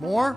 More?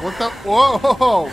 What the? Whoa!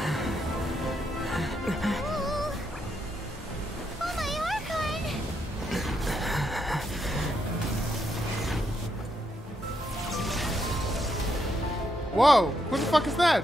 Whoa! Who the fuck is that?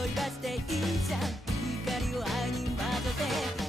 酔いはていいじゃん。光を愛に混ぜて。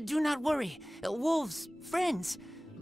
Do not worry. Uh, wolves, friends.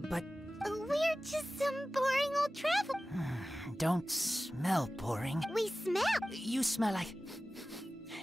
But We're just some boring old travel. don't smell boring. We smell. You smell like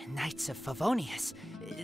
Knights of Favonius.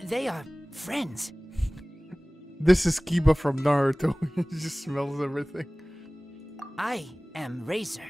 They are friends. This is Kiba from Naruto. he just smells everything. I am Razor.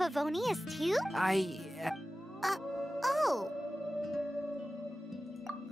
Favonius too? I. Uh, Uh, oh.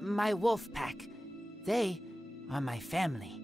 my wolf pack. They are my family.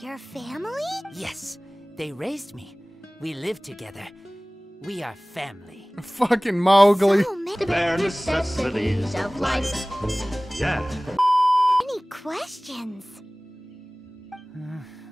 Your family? Yes, they raised me. We live together. We are family. Fucking Mowgli. So many, bare necessities of life. Yeah. many questions.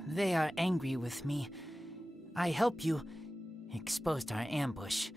They are angry with me. I help you. Exposed our ambush.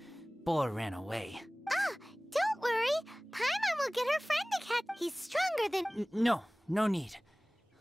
Boar ran away. Ah, don't worry. Paimon will get her friend to catch. He's stronger than. N- no, no need.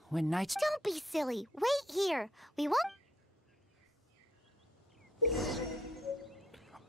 When knights. Don't be silly. Wait here. We won't.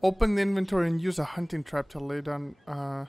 Open the inventory and use a hunting trap to lay down. Uh,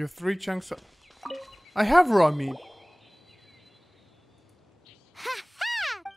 you have three chunks. Of I have raw meat.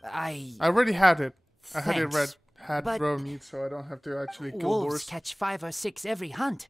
I. I already had it. I had it red. Had but raw meat, so I don't have to actually kill Wolves boars. catch five or six every hunt.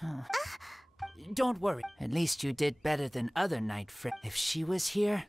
Huh. Don't worry. At least you did better than other night friends. If she was here,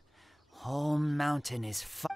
whole mountain is fu-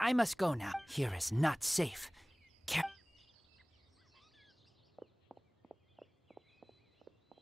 I must go now. Here is not safe. Care-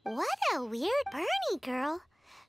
What a weird Bernie girl.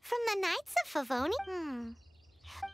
From the Knights of Favoni? Hmm.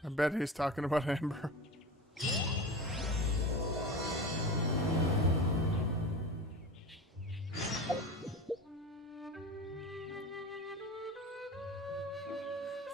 I bet he's talking about Amber.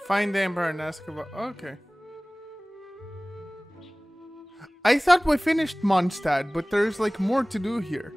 Find Amber and ask about. Okay. I thought we finished Mondstadt, but there's like more to do here.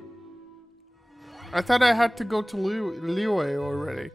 I thought I had to go to Liu- Liyue already.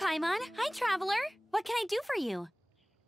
Hi, Paimon. Hi, Traveler. What can I do for you?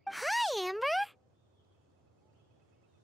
Hi, Amber.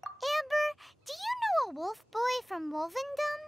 Amber, do you the wolf boy from Wolvendom?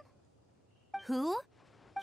Who?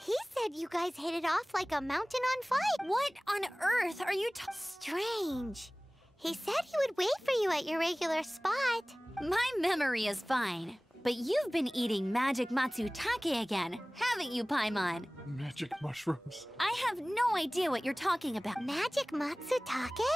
He said you guys hit it off like a mountain on fire. What on earth are you ta- Strange. He said he would wait for you at your regular spot. My memory is fine. But you've been eating magic matsutake again, haven't you, Paimon? Magic mushrooms. I have no idea what you're talking about. Magic Matsutake?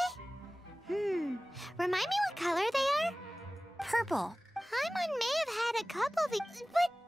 Hmm. Remind me what color they are? Purple. Paimon may have had a couple of these, but that's not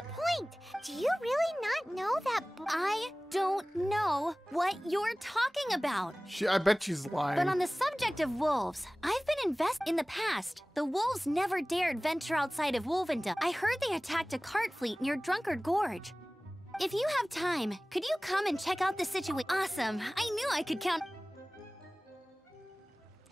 the point. Do you really not know that bo- I don't know what you're talking about. She, I bet she's lying. But on the subject of wolves, I've been invest in the past. The wolves never dared venture outside of Wolvendom. I heard they attacked a cart fleet near Drunkard Gorge. If you have time, could you come and check out the situation? Awesome. I knew I could count.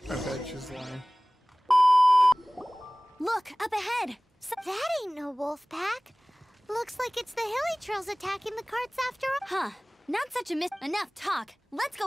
I bet she's lying. Look, up ahead. So That ain't no wolf pack. Looks like it's the hilichurls attacking the carts after all. huh. Not such a miss. Enough talk. Let's go.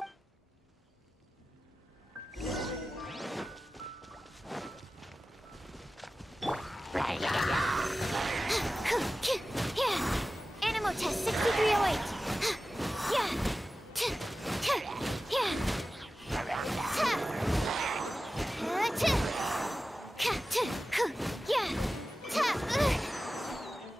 Animal test 6308.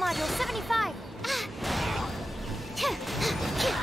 Module 75. Ah.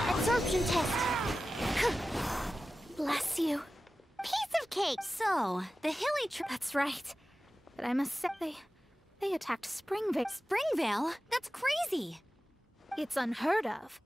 Absorption test. Bless you. Piece of cake. So, the hilly tr- That's right. But I must say, they, they attacked Springvale. Springvale? That's crazy. It's unheard of.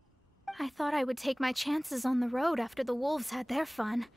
I thought I would take my chances on the road after the wolves had their fun.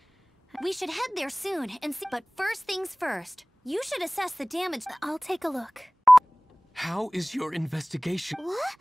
We should head there soon and see. But first things first. You should assess the damage. I'll take a look. How is your investigation? What?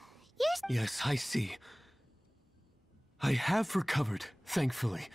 You're Yes, I see. I have recovered, thankfully.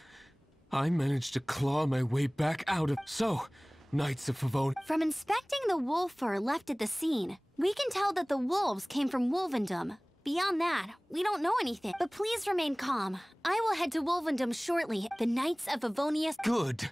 I managed to claw my way back out of. So, Knights of Favone. From inspecting the wolf fur left at the scene, we can tell that the wolves came from Wolvendom. Beyond that, we don't know anything. But please remain calm. I will head to Wolvendom shortly. The Knights of Avonia. Good.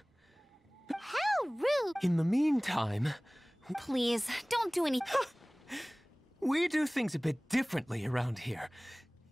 how rude. In the meantime, Please, don't do any. we do things a bit differently around here.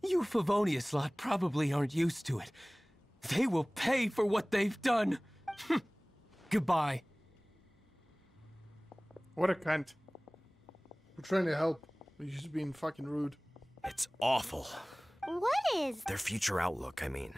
You Favonius lot probably aren't used to it. They will pay for what they've done. Hm. Goodbye. What a cunt. We're trying to help. But just being fucking rude. It's awful. What is? Their future outlook, I mean.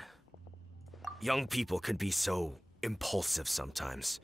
Young people can be so impulsive sometimes.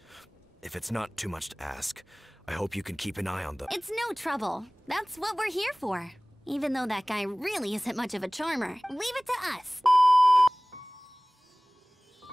If it's not too much to ask, I hope you can keep an eye on them. It's no trouble. That's what we're here for. Even though that guy really isn't much of a charmer. Leave it to us.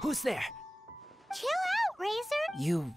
Who's there? Chill out, Razor. You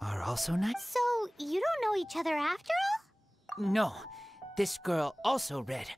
are also nice? So, you don't know each other after all? No. This girl also red,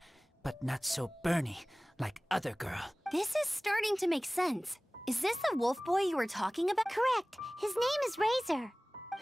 but not so burny like other girl. This is starting to make sense. Is this the wolf boy you were talking about? Correct. His name is Razor.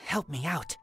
Help me out.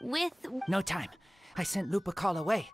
With. No time. I sent Lupical away.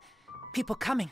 People coming.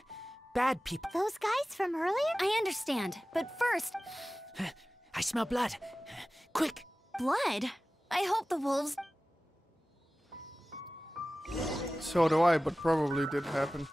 Bad people. Those guys from earlier? I understand, but first, I smell blood. Quick! blood. I hope the wolves. So do I, but probably did happen.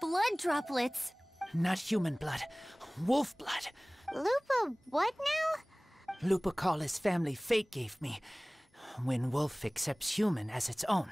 Blood droplets. Not human blood. Wolf blood. Lupa, what now? Lupical his family fate gave me. When wolf accepts human as its own.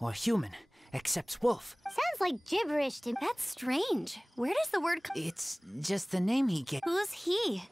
Or human accepts wolf. Sounds like gibberish to me. That's strange. Where does the word come? It's just the name he gave. Who's he?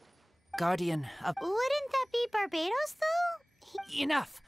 Guardian of. Wouldn't that be Barbatos, though? He- Enough!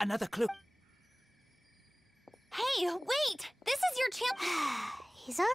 Another clue. Hey, wait! This is your chance. He's up.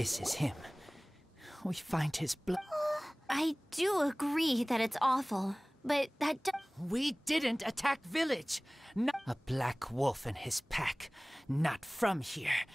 This is him. We find his blood. Uh, I do agree that it's awful, but that do- We didn't attack village. No a black wolf and his pack. Not from here.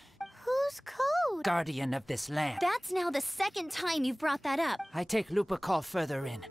Who's code? Guardian of this land. That's now the second time you've brought that up. I take Lupical further in.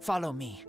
Follow me.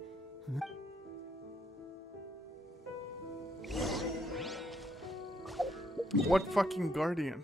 What fucking guardian?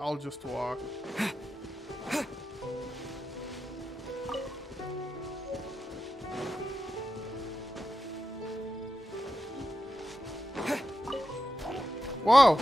I'll just walk. Whoa!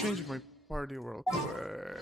Change my party real quick.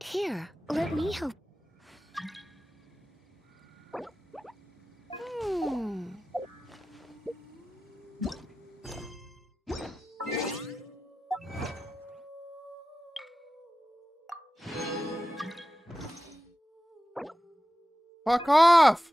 Here, let me help. Hmm. Fuck off!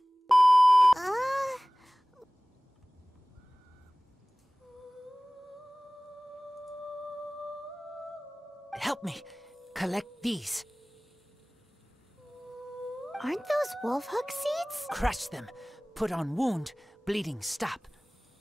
Collect these. aren't those wolf hook seeds? Crush them. Put on wound. Bleeding stop.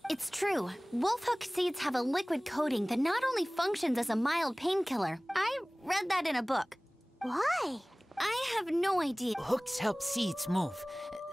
It's true. Wolfhook seeds have a liquid coating that not only functions as a mild painkiller. I read that in a book. Why? I have no idea. Hooks help seeds move.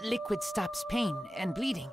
Liquid stops pain and bleeding.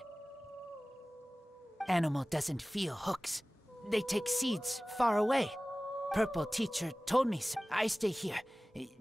Animal doesn't feel hooks. They take seeds far away. Purple teacher told me so. I stay here.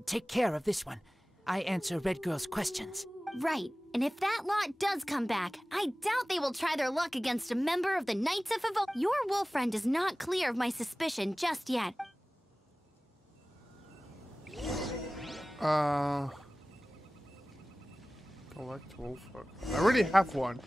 Take care of this one. I answer Red Girl's questions. Right. And if that lot does come back, I doubt they will try their luck against a member of the Knights of Evo. Your wolf friend is not clear of my suspicion just yet. Uh. Collect wolf hook. I already have one.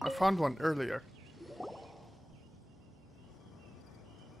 I found one earlier.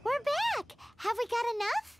We're back! Have we got enough?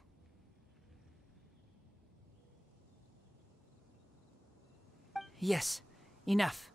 Yes, enough.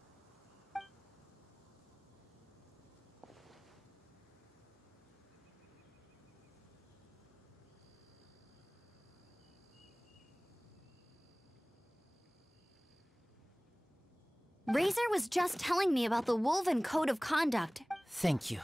Razor was just telling me about the Wolven Code of Conduct. Thank you.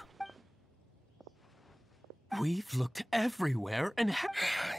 We've looked everywhere and ha-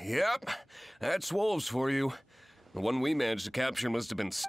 Yep, that's wolves for you. The one we managed to capture must have been. s-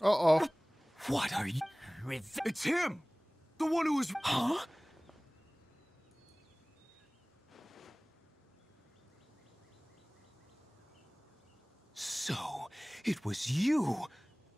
Uh oh. What are you? Reve- It's him! The one who was. Huh? So, it was you.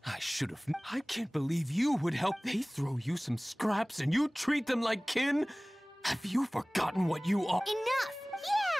I should have. I can't believe you would help. They throw you some scraps and you treat them like kin. Have you forgotten what you are? Enough!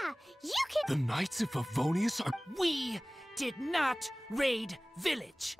Yeah! You can. The Knights of Favonius are. we did not raid village.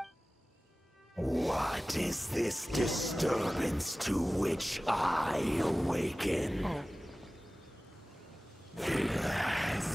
What is this disturbance to which I awaken? Oh.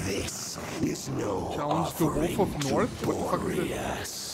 This is no Challenge the Wolf of North? What the fuck is it?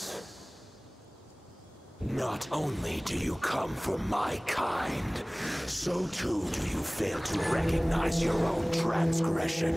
Not only do you come from my kind, so too do you fail to recognize your own transgression.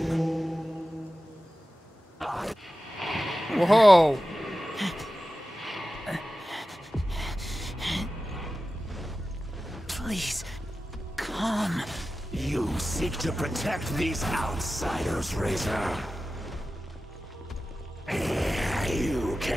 Whoa! Please, come. You seek to protect these outsiders, Razor.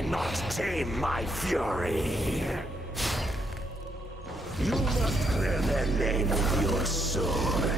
Cannot tame my fury. You must clear their name with your sword.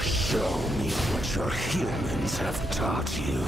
Show me what your humans have taught you.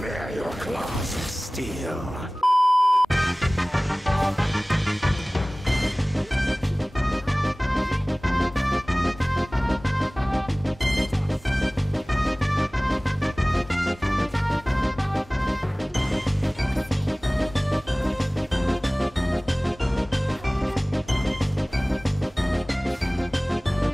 Bear your claws of steel.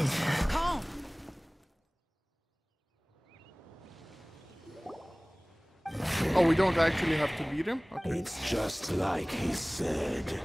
Please, calm. Oh, we don't actually have to beat him? Okay. It's just like he said.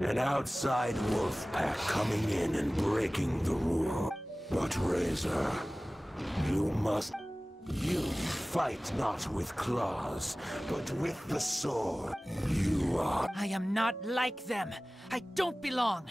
An outside wolf pack coming in and breaking the rule. But Razor, you must... You fight not with claws, but with the sword. You are... I am not like them. I don't belong.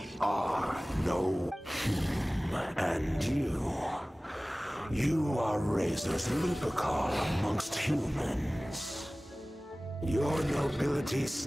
You are no human. And you... You are Razor's Lupical amongst humans. Your nobilities,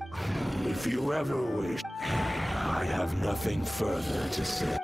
if you ever wish, I have nothing further to say.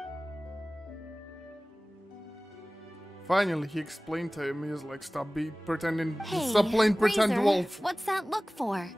Finally, he explained to him. He was like, "Stop be pretending. Hey, stop playing pretend Razor, wolf." What's that look for?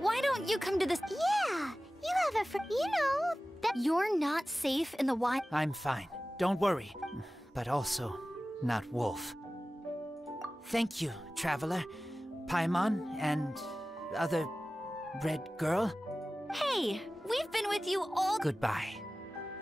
Why don't you come to this? Yeah, you have a fr- you know, that You're not safe in the wild. I'm fine. Don't worry. But also, not Wolf. Thank you, Traveler, Paimon, and other Red Girl. Hey, we've been with you all. Goodbye.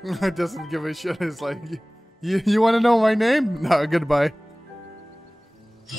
Doesn't give a shit. It's like, you you want to know my name? No, goodbye.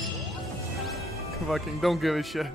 Fucking don't give a shit.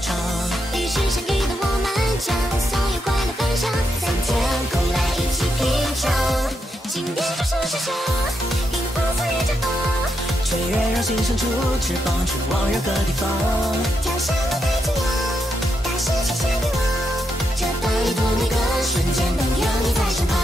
闯，于是相遇的我们，将所有快乐分享。在天空来，一起品尝经典，双手相守，樱花从日出风吹越绕行，伸出翅膀去往任何地方。跳上舞台，紧握，大声写下愿望。这段旅途每的瞬间，都有你在身旁。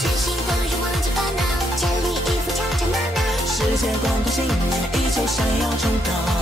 全心投入，忘记烦恼，全力以赴，挑战闹闹。世界广阔，信念依旧，闪耀崇高。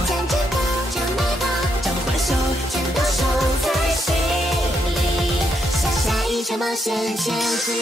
向前进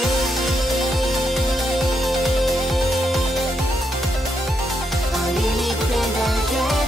oh 与你不变的约。